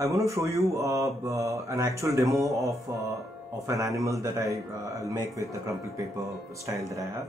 I'm going to show you uh, uh, an actual demo of uh, of an animal that I uh, I'll make with the crumpled paper style that I have.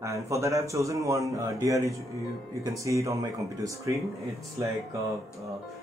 And for that, I've chosen one deer. You, you can see it on my computer screen. It's like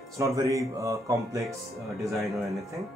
it's not very complex design or anything.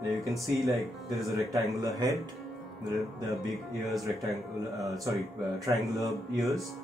Now you can see like there is a rectangular head, the, the big ears, rectangular sorry triangular ears,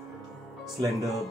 slender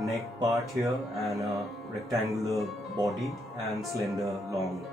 neck part here, and a rectangular body and slender long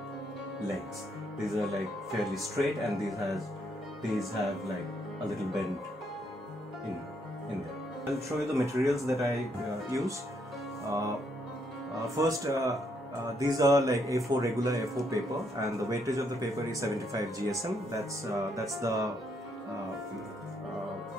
legs. These are like fairly straight, and these has these have like a little bend in in there. I'll show you the materials that I uh, use. Uh, uh, first, uh, uh, these are like A4 regular A4 paper, and the weightage of the paper is 75 GSM. That's uh, that's the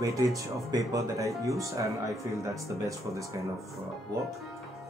weightage of paper that I use, and I feel that's the best for this kind of uh, work.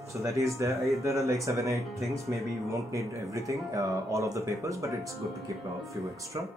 So that is there. There are like seven, eight things. Maybe you won't need everything, uh, all of the papers, but it's good to keep a few extra.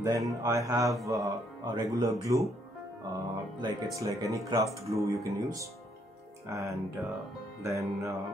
Then I have uh, a regular glue, uh, like it's like any craft glue you can use. And uh, then uh,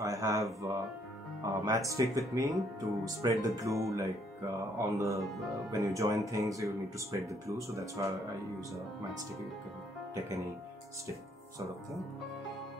I have a matchstick with me to spread the glue. Like uh, on the uh, when you join things, you need to spread the glue. So that's why I use a matchstick. You can take any stick sort of thing.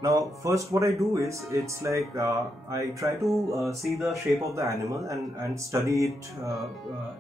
Now, first, what I do is it's like uh, I try to uh, see the shape of the animal and and study it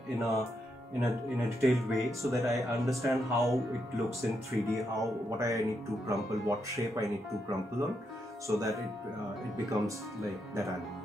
in a in a in a detailed way so that I understand how it looks in 3D, how what I need to crumple, what shape I need to crumple on, so that it uh, it becomes like that animal.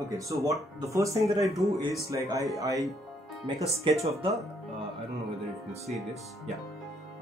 Okay, so what the first thing that I do is like I I make a sketch of the uh, I don't know whether you can see this. Yeah.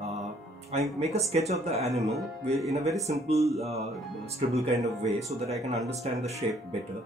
Uh, I make a sketch of the animal in a very simple uh, scribble kind of way so that I can understand the shape better.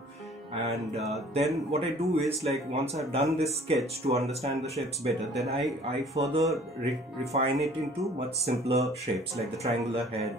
And uh, then what I do is like once I've done this sketch to understand the shapes better, then I, I further re- refine it into much simpler shapes like the triangular head,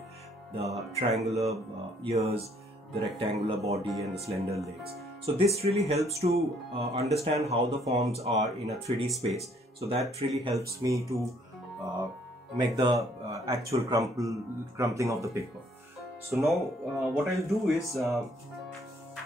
the triangular uh, ears, the rectangular body, and the slender legs. So this really helps to uh, understand how the forms are in a 3D space. So that really helps me to uh, make the uh, actual crumple crumpling of the paper. So now uh, what I'll do is uh,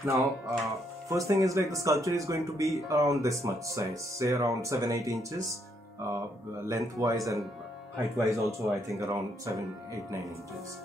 now uh, first thing is like the sculpture is going to be around this much size, say around seven eight inches lengthwise and height wise also I think around seven eight nine inches.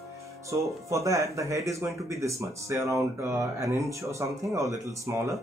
So for that the head is going to be this much, say around uh, an inch or something or a little smaller.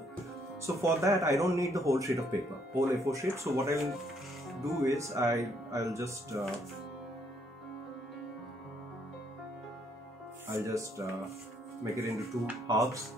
So for that I don't need the whole sheet of paper, whole A4 sheet. So what I'll do is I I'll just uh, I'll just uh, make it into two halves.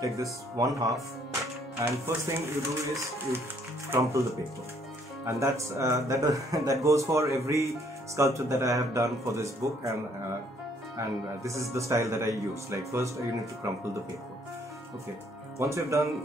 Take this one half, and first thing you do is you crumple the paper, and that's uh, that that goes for every sculpture that I have done for this book, and uh, and uh, this is the style that I use. Like first you need to crumple the paper. Okay, once you've done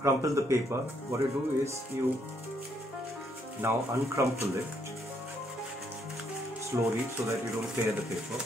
crumple the paper, what you do is you now uncrumple it slowly so that you don't tear the paper.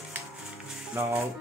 Now,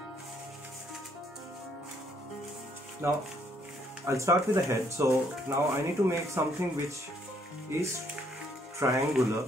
now I'll start with the head. So now I need to make something which is triangular.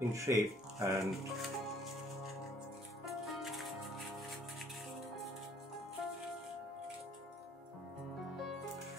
in shape and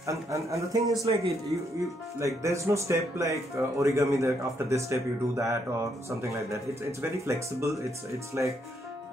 and, and, and the thing is like it you, you like there's no step like uh, origami that after this step you do that or something like that. It's, it's very flexible. It's it's like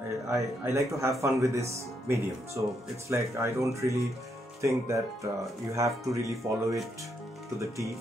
I, I, I like to have fun with this medium. So it's like I don't really think that uh, you have to really follow it to the T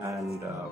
and uh,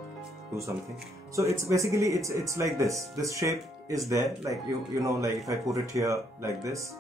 do something. So it's basically it's it's like this. This shape is there. Like you you know like if I put it here like this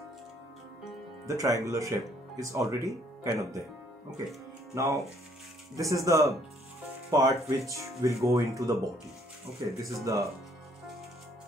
the triangular shape is already kind of there. Okay now this is the part which will go into the body. Okay this is the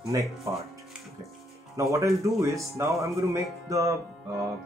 neck part. Okay. Now what I'll do is now I'm going to make the uh,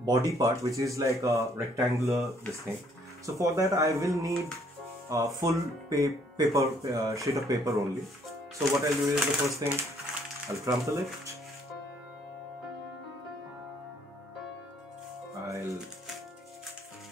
body part which is like a rectangular this thing. So for that I will need a full pa paper uh, sheet of paper only. So what I'll do is the first thing I'll crumple it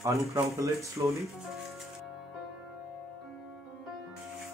uncrumple it slowly.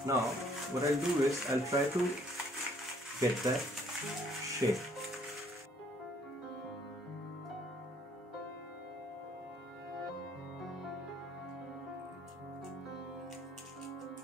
Now what I'll do is I'll try to get that shape.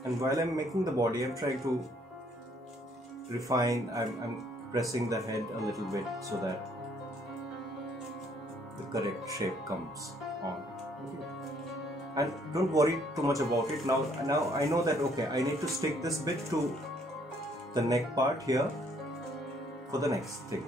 And while I'm making the body I'm trying to refine I'm, I'm pressing the head a little bit so that the correct shape comes on and don't worry too much about it. Now now I know that okay I need to stick this bit to the neck part here for the next thing.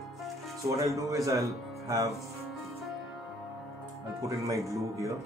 So what I'll do is I'll have I'll put in my glue here.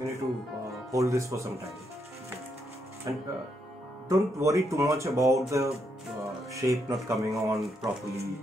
You need to uh, hold this for some time. And uh, don't worry too much about the uh, shape not coming on properly.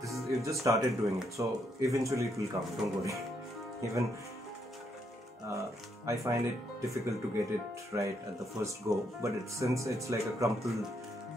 This is you just started doing it so eventually it will come don't worry. Even uh, I find it difficult to get it right at the first go but it, since it's like a crumpled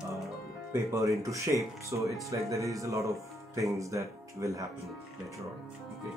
uh, paper into shape so it's like there is a lot of things that will happen later on okay?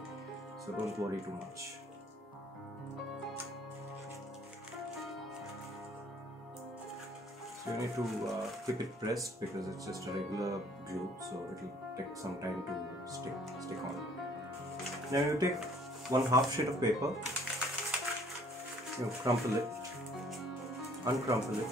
So don't worry too much you need to uh, keep it pressed because it's just a regular glue so it will take some time to stick stick on. Now you take one half sheet of paper, you crumple it, uncrumple it.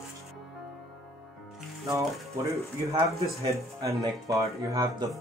Now what you, you have this head and neck part, you have the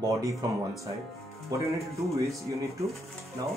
body from one side. What you need to do is you need to now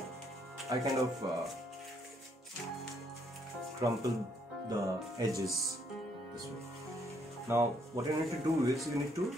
I kind of uh, crumple the edges this way. Now what you need to do is you need to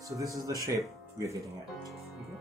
so this is the shape we are getting at. Okay?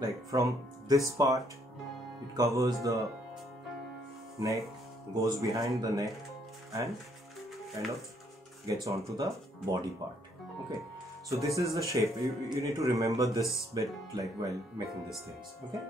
like from this part it covers the neck goes behind the neck and kind of gets onto the body part. Okay? So this is the shape. You, you need to remember this bit like while making these things. Okay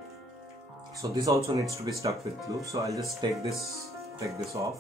so this also needs to be stuck with glue so I'll just take this take this off.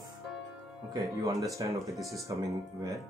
Okay you understand okay this is coming where?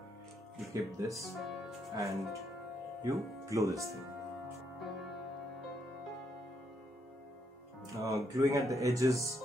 You keep this and you glue this thing. Now gluing at the edges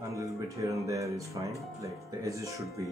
and a little bit here and there is fine. Like the edges should be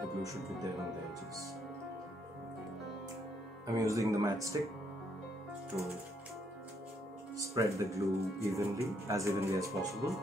the glue should be there on the edges. I'm using the matchstick to spread the glue evenly, as evenly as possible,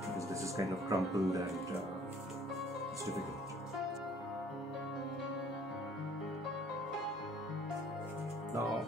because this is kind of crumpled and uh, it's difficult. Now,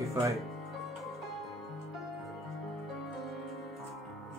if I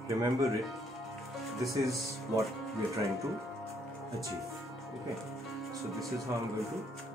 remember it, this is what we are trying to achieve. Okay, so this is how I'm going to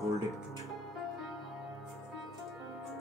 hold it.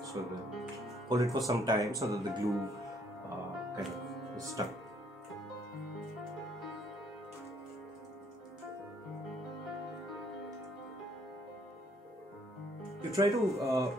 So that hold it for some time so that the glue uh, kind of is stuck. You try to uh,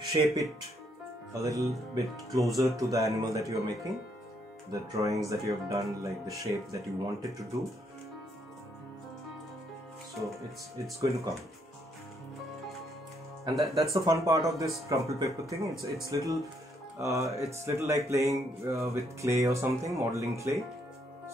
shape it a little bit closer to the animal that you're making. The drawings that you have done like the shape that you wanted to do. So it's it's going to come and that, that's the fun part of this crumple paper thing. It's it's little uh, it's little like playing uh, with clay or something modeling clay.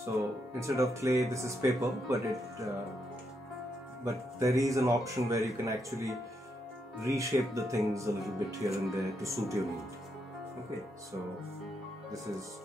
So instead of clay this is paper but it uh, but there is an option where you can actually reshape the things a little bit here and there to suit your need. Okay so this is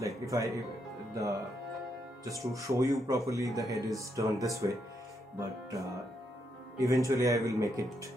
like if I if the just to show you properly the head is turned this way. But uh, eventually I will make it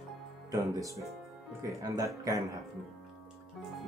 turn this way. Okay and that can happen.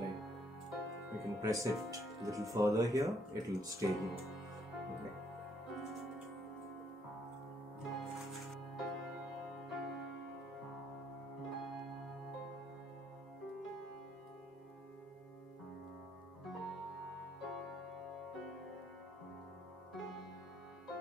Like you can press it a little further here it will stay here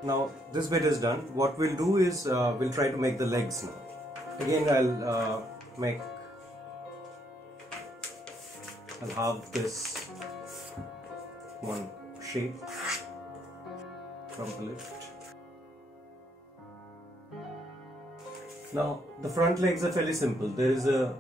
now this bit is done. What we'll do is uh, we'll try to make the legs now. Again I'll uh, make I'll have this one shape crumple it now the front legs are fairly simple. There is a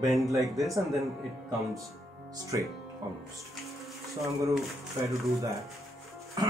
bend like this and then it comes straight almost. So I'm going to try to do that so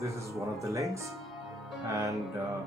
this is one of the legs and uh,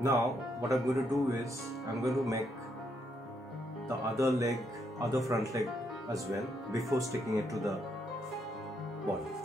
now what I'm going to do is I'm going to make the other leg other front leg as well before sticking it to the body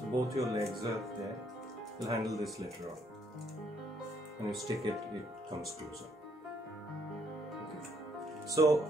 so both your legs are there. We'll handle this later on. When you stick it it comes closer. Okay. so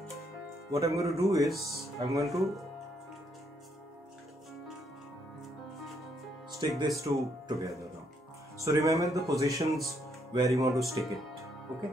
what I'm going to do is I'm going to stick this two together now. So remember the positions where you want to stick it okay?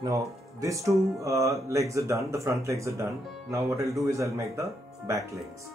Now these two uh, legs are done the front legs are done. Now what I'll do is I'll make the back legs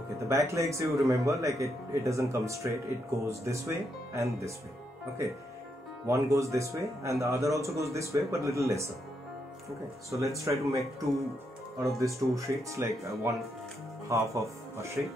okay? The back legs you remember like it, it doesn't come straight. It goes this way and this way okay? One goes this way and the other also goes this way but a little lesser okay? So let's try to make two out of these two sheets like uh, one half of a sheet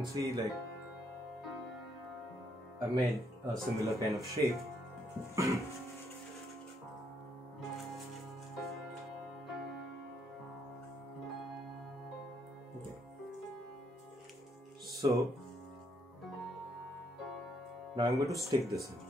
can see like I made a similar kind of shape okay. so now I'm going to stick this in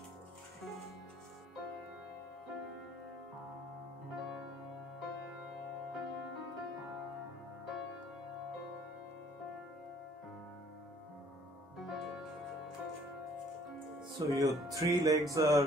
legs are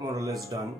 more or less done.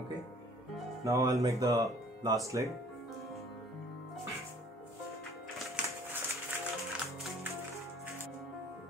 Okay? Now I'll make the last leg.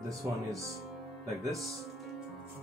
This one is like this.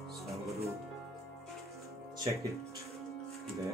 So I'm going to check it there.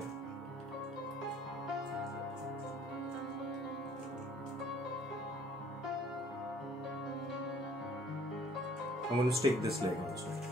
I'm going to stick this leg also.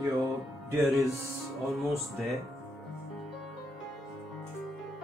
Your deer is almost there.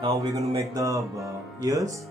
Now we're going to make the uh, ears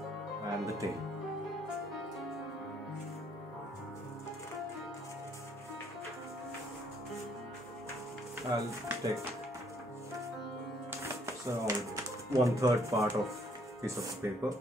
and the tail. I'll take so one third part of piece of paper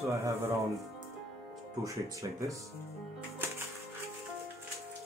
so I have around two sheets like this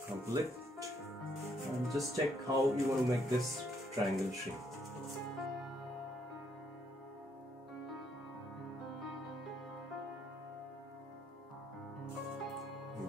complete and just check how you want to make this triangle shape.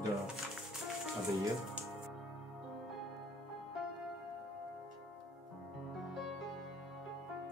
The other ear.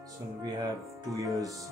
So we have two ears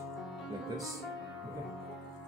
like this okay?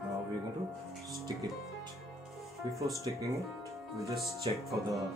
Now we're going to stick it. Before sticking it we just check for the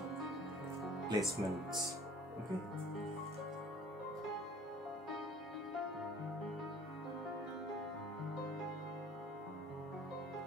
placements okay.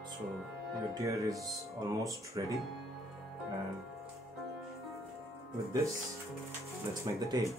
So your deer is almost ready. And with this let's make the tail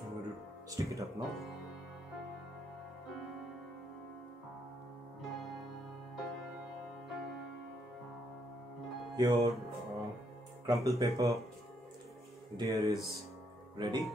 I'm going to stick it up now. Your uh, crumple paper deer is ready.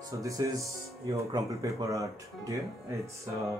So this is your crumple paper art deer. It's uh,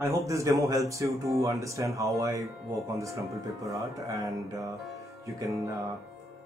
I hope this demo helps you to understand how I work on this crumple paper art and uh, you can uh,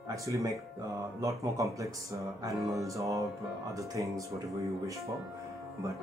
actually make a uh, lot more complex uh, animals or uh, other things whatever you wish for. But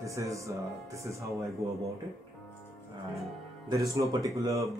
this is this is how I go about it. And there is no particular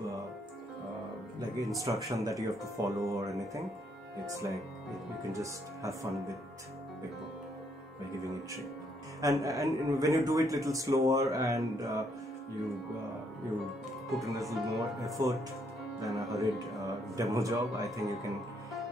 like instruction that you have to follow or anything it's like you can just have fun with paper by giving it shape. And and when you do it little slower and uh, you uh, you put in a little more effort than a hurried uh, demo job I think you can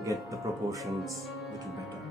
get the proportions a little better